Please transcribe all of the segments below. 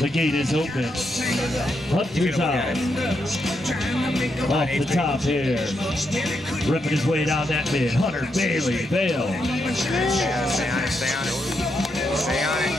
The gate is open. Up to top. Off the top here. Ripping his way down that mid. Hunter Bailey Bale. Stay on it, stay on it. Stay on it.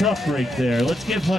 Tough break there. Let's give Hunter.